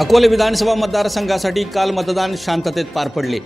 अकोले विधानसभा मतदारसंघासाठी काल मतदान शांततेत पार पडले.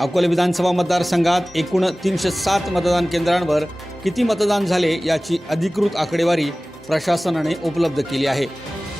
अकोले विधानसभा मतदारसंघात एकूण तीनशे सात मतदान केंद्रांवर किती मतदान झाले याची अधिकृत आकडेवारी प्रशासनाने उपलब्ध केली आहे.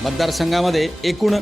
मतदारसंघामध्ये एकूण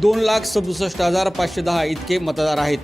दोन लाख सदुसष्ट हजार पाचशे दहा इतके मतदार आहेत.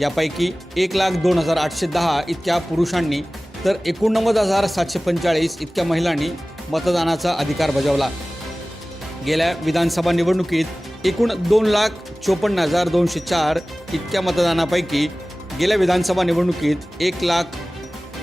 यापैकी एक लाख दोन हजार आठशे दहा इतक्या पुरुषांनी तर एकोणनव्वद हजार सातशे पंचेचाळीस इतक्या महिलांनी मतदानाचा अधिकार बजावला. गेल्या विधानसभा निवडणुकीत एकूण दोन लाख चोपन्न हजार दोनशे चार इतक्या मतदानापैकी गेल्या विधानसभा निवडणुकीत एक लाख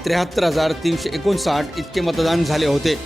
त्र्याहत्तर हजार तीनशे एकोणसाठ इतके मतदान झाले होते.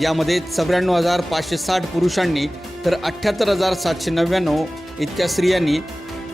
यामध्ये चौऱ्याण्णव हजार पाचशे साठ पुरुषांनी तर अठ्ठ्याहत्तर हजार सातशे नव्याण्णव इतक्या स्त्रियांनी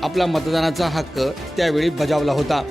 आपला मतदानाचा हक्क त्यावेळी बजावला होता.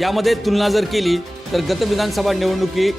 यामध्ये तुलना जर केली तर गत विधानसभा निवडणुकी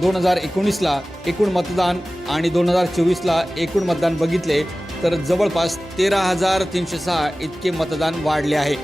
दोन हजार एकोणीसला एकूण मतदान आणि दोन हजार चोवीसला एकूण मतदान बघितले तर जवळपास तेरा हजार तीनशे सहा इतके मतदान वाढले आहे.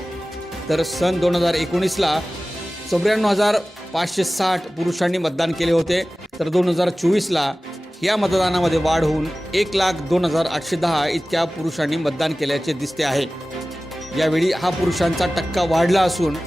तर सन दोन हजार एकोणीसला चौऱ्याण्णव हजार पाचशे साठ पुरुषांनी मतदान केले होते. तर दोन हजार चोवीसला या मतदानामध्ये वाढ होऊन एक लाख दोन हजार आठशे दहा इतक्या पुरुषांनी मतदान केल्याचे दिसते आहे. यावेळी हा पुरुषांचा टक्का वाढला असून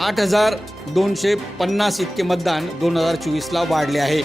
आठ हजार दोनशे पन्नास इतके मतदान दोन हजार चोवीसला वाढले आहे.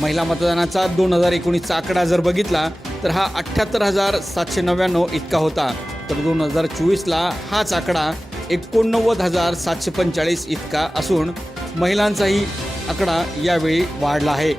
महिला मतदानाचा दोन हजार एकोणीसचा आकडा जर बघितला तर हा अठ्ठ्याहत्तर हजार सातशे नव्याण्णव इतका होता. तर दोन हजार चोवीसला हाच आकडा एकोणनव्वद हजार सातशे पंचेचाळीस इतका असून महिलांचाही आकडा यावेळी वाढला आहे.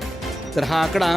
तर हा आकडा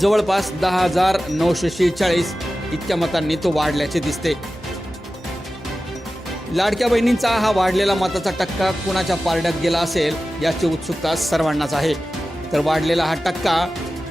जवळपास दहा हजार नऊशे शेहेचाळीस इतक्या मतांनी तो वाढल्याचे दिसते. लाडक्या बहिणींचा हा वाढलेला मताचा टक्का कुणाच्या पारड्यात गेला असेल याची उत्सुकता सर्वांनाच आहे. तर वाढलेला हा टक्का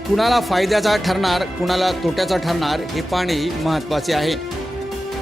कुणाला फायद्याचा ठरणार कुणाला तोट्याचा ठरणार हे पाहणे महत्त्वाचे आहे.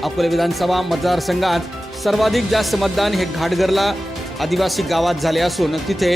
अकोले विधानसभा मतदारसंघात सर्वाधिक जास्त मतदान हे घाटगरला आदिवासी गावात झाले असून तिथे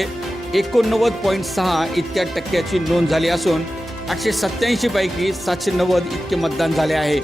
एकोणनव्वद पॉईंट सहा इतक्या टक्क्याची नोंद झाली असून आठशे सत्याऐंशी पैकी सातशे नव्वद इतके मतदान झाले आहे.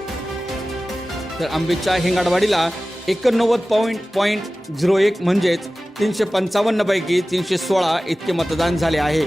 तर आंबेच्या हिंगाडवाडीला एकोणनव्वद पॉईंट पॉईंट झिरो एक म्हणजेच तीनशे पंचावन्नपैकी तीनशे सोळा इतके मतदान झाले आहे.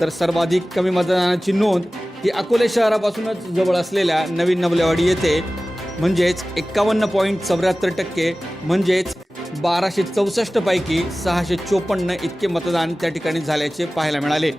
तर सर्वाधिक कमी मतदानाची नोंद ही अकोले शहरापासूनच जवळ असलेल्या नवीन नवलेवाडी येथे म्हणजेच एक्कावन्न पॉईंट चौऱ्याहत्तर टक्के म्हणजेच बाराशे चौसष्टपैकी सहाशे चोपन्न इतके मतदान त्या ठिकाणी झाल्याचे पाहायला मिळाले.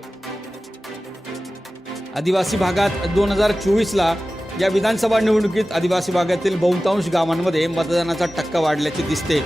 आदिवासी भागात दोन हजार चोवीसला या विधानसभा निवडणुकीत आदिवासी भागातील बहुतांश गावांमध्ये मतदानाचा टक्का वाढल्याचे दिसते.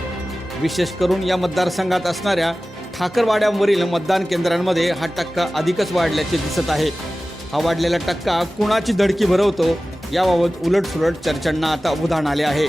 विशेष करून या मतदारसंघात असणाऱ्या ठाकरवाड्यांवरील मतदान केंद्रांमध्ये हा टक्का अधिकच वाढल्याचे दिसत आहे. हा वाढलेला टक्का कुणाची धडकी भरवतो याबाबत उलटसुलट चर्चांना आता उधाण आले आहे.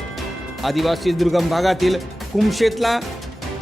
आदिवासी दुर्गम भागातील कुमशेतला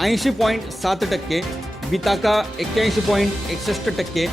ऐंशी पॉईंट सात टक्के बिताका एक्क्याऐंशी पॉईंट एकसष्ट टक्के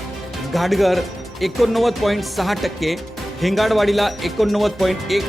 घाटघर एकोणनव्वद पॉईंट सहा टक्के हिंगाडवाडीला एकोणनव्वद पॉईंट एक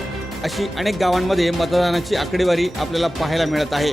अशी अनेक गावांमध्ये मतदानाची आकडेवारी आपल्याला पाहायला मिळत आहे.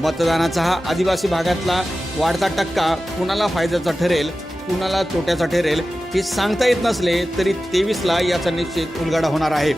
मतदानाचा हा आदिवासी भागातला वाढता टक्का कुणाला फायद्याचा ठरेल कुणाला तोट्याचा ठरेल हे सांगता येत नसले तरी तेवीसला याचा निश्चित उलगडा होणार आहे.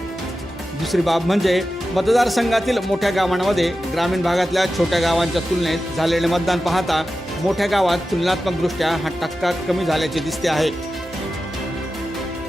दुसरी बाब म्हणजे मतदारसंघातील मोठ्या गावांमध्ये ग्रामीण भागातल्या छोट्या गावांच्या तुलनेत झालेले मतदान पाहता मोठ्या गावात तुलनात्मकदृष्ट्या हा टक्का कमी झाल्याचे दिसते आहे.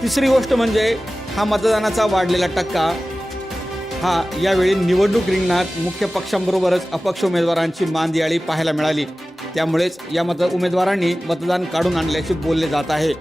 तिसरी गोष्ट म्हणजे हा मतदानाचा वाढलेला टक्का हा यावेळी निवडणूक रिंगणात मुख्य पक्षांबरोबरच अपक्ष उमेदवारांची मांदियाळी पाहायला मिळाली. त्यामुळेच या मत उमेदवारांनी मतदान काढून आणल्याचे बोलले जात आहे.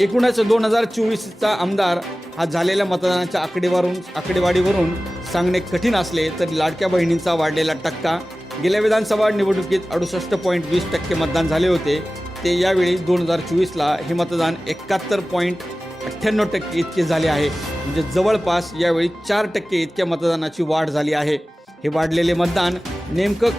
एकूणच दोन हजार चोवीसचा आमदार हा झालेल्या मतदानाच्या आकडेवारून आकडेवारीवरून सांगणे कठीण असले तरी लाडक्या बहिणींचा वाढलेला टक्का गेल्या विधानसभा निवडणुकीत अडुसष्ट पॉईंट वीस टक्के मतदान झाले होते. ते यावेळी दोन हजार चोवीसला हे मतदान एकाहत्तर पॉईंट अठ्ठ्याण्णव टक्के इतके झाले आहे. म्हणजे जवळपास यावेळी चार टक्के इतक्या मतदानाची वाढ झाली आहे. हे वाढलेले मतदान नेमकं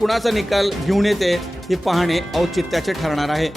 कुणाचा निकाल घेऊन येते हे पाहणे औचित्याचे ठरणार आहे.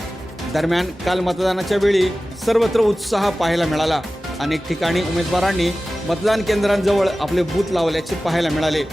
दरम्यान काल मतदानाच्या वेळी सर्वत्र उत्साह पाहायला मिळाला. अनेक ठिकाणी उमेदवारांनी मतदान केंद्रांजवळ आपले बूथ लावल्याचे पाहायला मिळाले.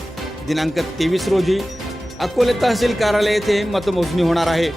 दिनांक तेवीस रोजी अकोले तहसील कार्यालय येथे मतमोजणी होणार आहे.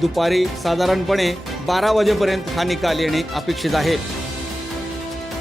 दुपारी साधारणपणे बारा वाजेपर्यंत हा निकाल येणे अपेक्षित आहे.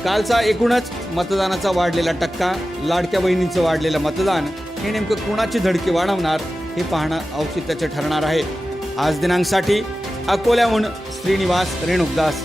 कालचा एकूणच मतदानाचा वाढलेला टक्का लाडक्या बहिणींचं वाढलेलं मतदान हे नेमकं कुणाची धडकी वाढवणार हे पाहणं औचित्याचे ठरणार आहे. आज दिनांकसाठी अकोल्याहून श्रीनिवास रेणुकदास.